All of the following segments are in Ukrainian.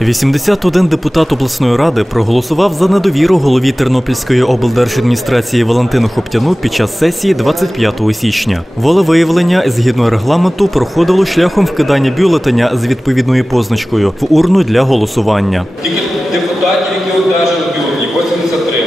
81 депутат обласної ради проголосував за недовіру голові Тернопільської облдержадміністрації Валентину Хоптяну під час сесії 25 січня. Волевиявлення згідно регламенту проходило шляхом вкидання бюлетеня з відповідною позначкою в урну для голосування. Тільки депутатів, які одержали бюлетені, 83.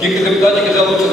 Тільки депутатів, які взяли участь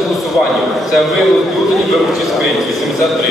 в це виявили бюлетені виборчі скриньки, 83.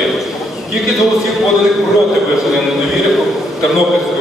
Кількість голосів поданих проти висловлення недовіри Тернопільської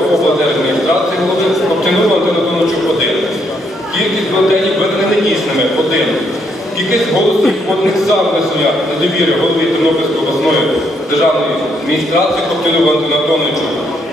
Кількість голосів поданих за висловлення недовіри голови Тернопільської обласної державної адміністрації Коптилюва Антону Антоновичу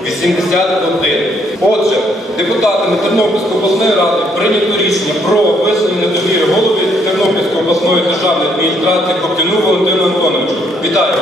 81. Отже, депутатами Тернопільської обласної ради прийнято рішення про висунення недовіри голови Тернопільської обласної державної адміністрації Коптилюва Валентину Антоновичу. Вітаю!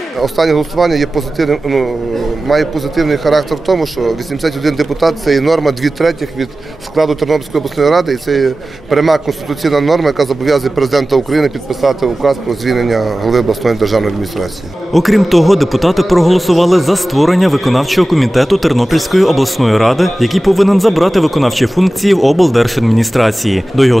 Останнє голосування є позитивним, ну, має позитивний характер в тому, що 81 депутат це є норма дві третіх від складу Тернопільської обласної ради, і це є пряма конституційна норма, яка зобов'язує президента України підписати указ про звільнення голови обласної державної адміністрації. Окрім того, депутати проголосували за створення виконавчого комітету Тернопільської обласної ради, який повинен забрати виконавчі функції в облдержадміністрації. До його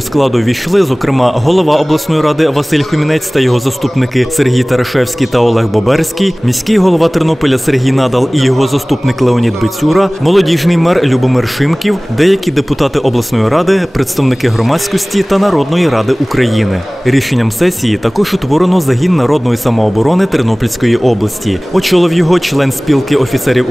складу війшли, зокрема, голова обласної ради Василь Хомінець та його заступники Сергій Тарашевський та Олег Боберський, міський голова Тернополя Сергій Надал і його заступник Леонід Бицюра, молодіжний мер Любомир Шимків, деякі депутати обласної ради, представники громадськості та Народної ради України. Рішенням сесії також утворено загін народної самооборони Тернопільської області. Очолив його член спілки офіцерів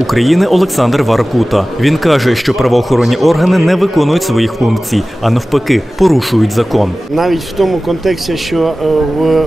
України Олександр Варкута. Він каже, що правоохоронні органи не виконують своїх функцій, а навпаки, порушують закон. навіть в тому контексті, що е, в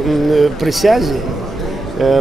присязі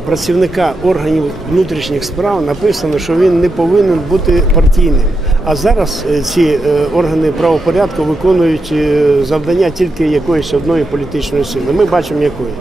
працівника органів внутрішніх справ написано, що він не повинен бути партійним. А зараз е, ці е, органи правопорядку виконують е, завдання тільки якоїсь одної політичної сили. Ми бачимо якої.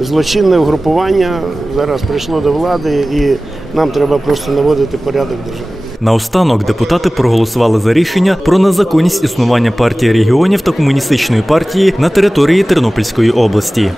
Злочинне угрупування зараз прийшло до влади, і нам треба просто наводити порядок в державі. Наостанок депутати проголосували за рішення про незаконність існування партії регіонів та комуністичної партії на території Тернопільської області.